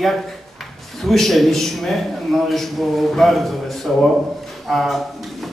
Jak słyszeliśmy, no już było bardzo wesoło, a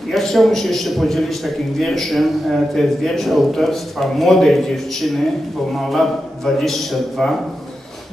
ja chciałbym się jeszcze podzielić takim wierszem. E, To jest wiersz autorstwa młodej dziewczyny, bo ma lat 22.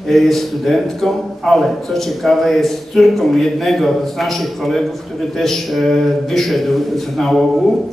E, Jest studentką, ale co ciekawe jest córką jednego z naszych kolegów, który też e, wyszedł z nałogu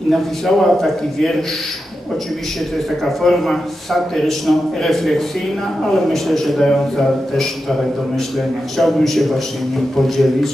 i napisała taki wiersz. Oczywiście to jest taka forma satyryczno-refleksyjna, ale myślę, że dająca też trochę do myślenia. Chciałbym się właśnie nim podzielić.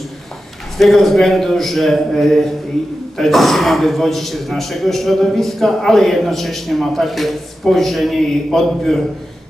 Z tego względu, że e, ta dziewczyna wywodzi się z naszego środowiska, ale jednocześnie ma takie spojrzenie i odbiór,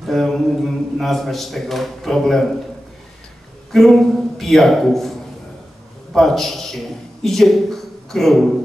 e, mógłbym nazwać tego problemu. Król pijaków. Patrzcie, idzie król,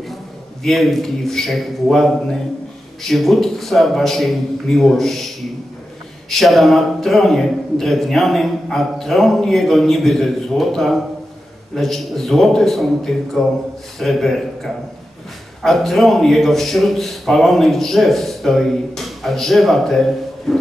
wielki wszechwładny, przywódca waszej miłości. Siada na tronie drewnianym, a tron jego niby ze złota, lecz złote są tylko sreberka. A tron jego wśród spalonych drzew stoi, a drzewa te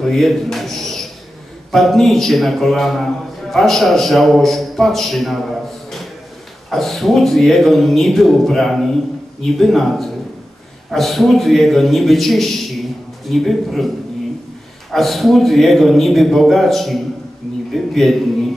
to jedność. Padnijcie na kolana, wasza żałość patrzy na was, a słudzy jego niby ubrani, niby nadzy, a słudzy jego niby czyści, niby brudni, a słudzy jego niby bogaci, niby biedni,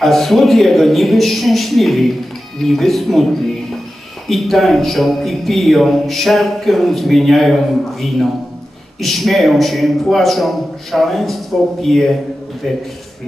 a słudzy jego niby szczęśliwi, niby smutni, i tańczą, i piją, siarkę zmieniają wino, i śmieją się, płaczą, szaleństwo pije we krwi.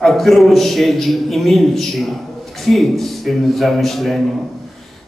A król siedzi i milczy, tkwi w swym zamyśleniu.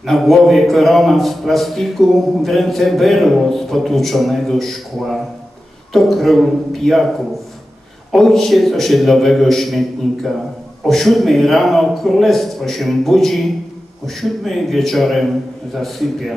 Na głowie korona z plastiku, w ręce berło z potłuczonego szkła. To król pijaków, ojciec osiedlowego śmietnika. O siódmej rano królestwo się budzi, o siódmej wieczorem zasypia.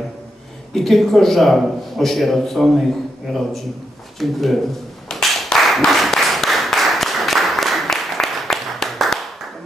I tylko żal osieroconych rodzin. Dziękuję.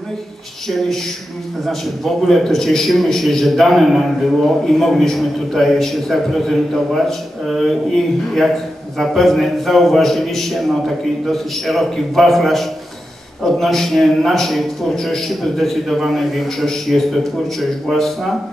My chcieliśmy, to znaczy w ogóle to cieszymy się, że dane nam było i mogliśmy tutaj się zaprezentować e, i jak zapewne zauważyliście, no taki dosyć szeroki wachlarz odnośnie naszej twórczości, bo zdecydowanej większości jest to twórczość własna,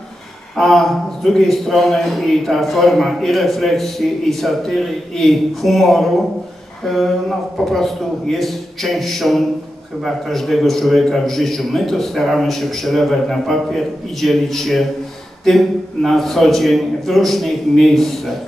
a z drugiej strony i ta forma i refleksji, i satyry, i humoru, e, no po prostu jest częścią chyba każdego człowieka w życiu. My to staramy się przelewać na papier i dzielić się tym na co dzień w różnych miejscach.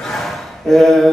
E,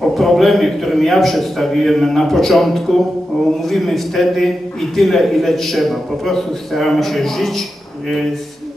o problemie, którym ja przedstawiłem na początku, mówimy wtedy i tyle, ile trzeba. Po prostu staramy się żyć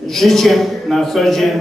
e, życiem na co dzień,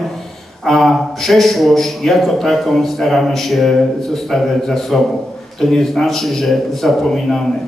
a przeszłość jako taką staramy się zostawiać za sobą. To nie znaczy, że zapominamy,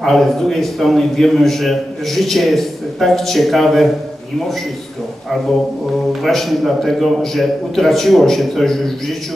ale z drugiej strony wiemy, że życie jest tak ciekawe mimo wszystko, albo o, właśnie dlatego, że utraciło się coś już w życiu,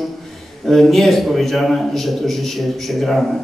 e, nie jest powiedziane, że to życie jest przegrane.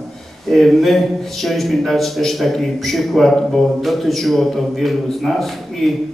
E, My chcieliśmy dać też taki przykład, bo dotyczyło to wielu z nas i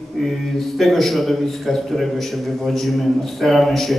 z tego środowiska, z którego się wywodzimy, no staramy się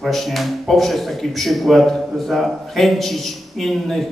właśnie poprzez taki przykład zachęcić innych,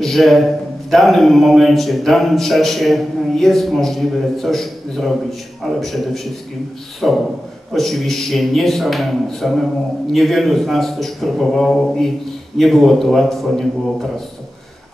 że danym momencie, w danym czasie jest możliwe coś zrobić, ale przede wszystkim z sobą. Oczywiście nie samemu, samemu niewielu z nas też próbowało i nie było to łatwo, nie było prosto.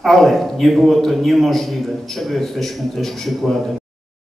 Ale nie było to niemożliwe, czego jesteśmy też przykładem.